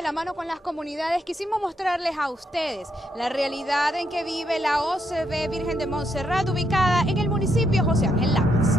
la mano con las comunidades, quisimos mostrarles a ustedes la realidad en que vive la OCB Virgen de Montserrat, ubicada en el municipio José Ángel Lamas.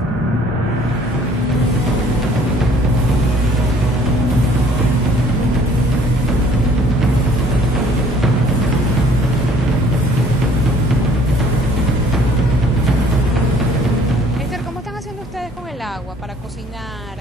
Esther, ¿cómo están haciendo ustedes con el agua para cocinar,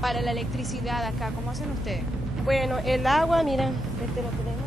para la electricidad acá? ¿Cómo hacen ustedes? Bueno, el agua, mira, este lo tenemos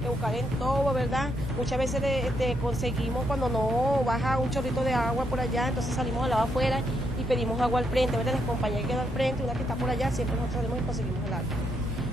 que buscar en todo, ¿verdad? Muchas veces este, conseguimos cuando no baja un chorrito de agua por allá, entonces salimos al lado afuera y pedimos agua al frente, ¿verdad? Las compañías que quedan al frente, una que está por allá, siempre nosotros salimos y conseguimos el agua.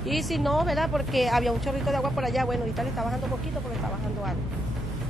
Y si no, ¿verdad? Porque había un chorrito de agua por allá, bueno, ahorita le está bajando poquito, pero le está bajando algo,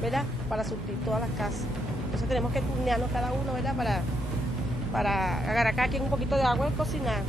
¿verdad? Para surtir todas las casas. Entonces tenemos que turnearnos cada uno, ¿verdad? Para, para agarrar acá quien un poquito de agua y cocinar.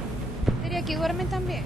¿Y aquí duermen también?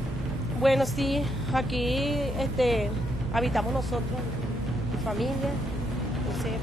Bueno, sí, aquí este, habitamos nosotros, mi familia. Por aquí.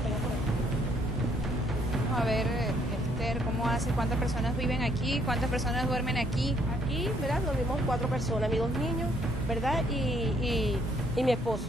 Vamos a ver, eh, Esther, ¿cómo hace? ¿Cuántas personas viven aquí? ¿Cuántas personas duermen aquí? Aquí, ¿verdad? Dormimos cuatro personas, mis dos niños, ¿verdad? Y, y, y mi esposo,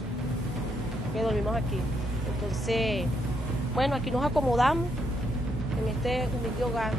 que dormimos aquí. Entonces, bueno, aquí nos acomodamos en este humilde hogar.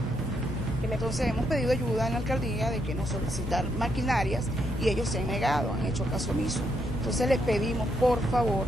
Entonces hemos pedido ayuda en la alcaldía de que nos solicitar maquinarias y ellos se han negado, han hecho caso omiso. Entonces les pedimos, por favor,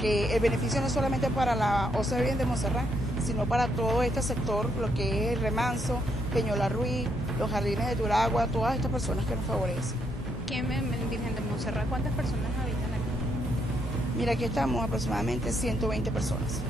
que el beneficio no es solamente para la OCB de Montserrat, sino para todo este sector, lo que es el Remanso, Peñola Ruiz, los jardines de Turagua, todas estas personas que nos favorecen. ¿Quién en en Virgen de Montserrat? ¿Cuántas personas habitan aquí? Mira, aquí estamos aproximadamente 120 personas.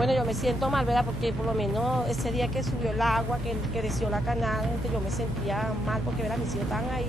Bueno, yo me siento mal, ¿verdad? Porque por lo menos ese día que subió el agua, que, creció la canal, entonces yo me sentía mal porque, ¿verdad? Mis hijos estaban ahí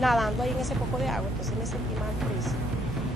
nadando ahí en ese poco de agua, entonces me sentí mal por eso.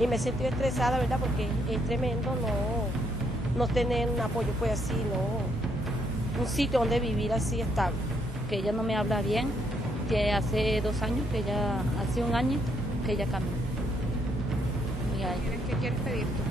Y me sentí estresada, ¿verdad? Porque es tremendo no, no tener un apoyo pues así, no un sitio donde vivir así estable. que ella no me habla bien, que hace dos años, que ella, hace un año que ella cambió. ¿Qué quieres pedir tú?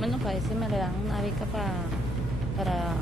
Bueno, para eso me le dan una beca pa- para,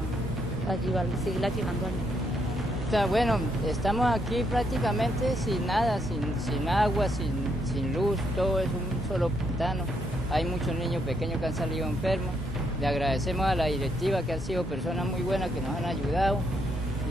para llevar, seguirla llevando al. O sea, bueno, estamos aquí prácticamente sin nada, sin, sin agua, sin, sin luz, todo es un solo pantano. Hay muchos niños pequeños que han salido enfermos. Le agradecemos a la directiva que han sido personas muy buenas que nos han ayudado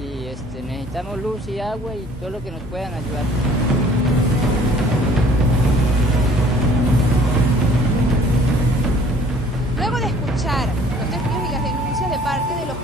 y este, necesitamos luz y agua y todo lo que nos puedan ayudar.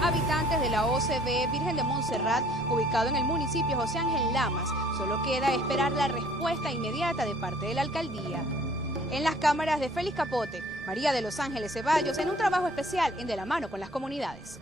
Habitantes de la OCB Virgen de Montserrat, ubicado en el municipio José Ángel Lamas, solo queda esperar la respuesta inmediata de parte de la alcaldía. En las cámaras de Félix Capote, María de los Ángeles Ceballos, en un trabajo especial en De la mano con las comunidades.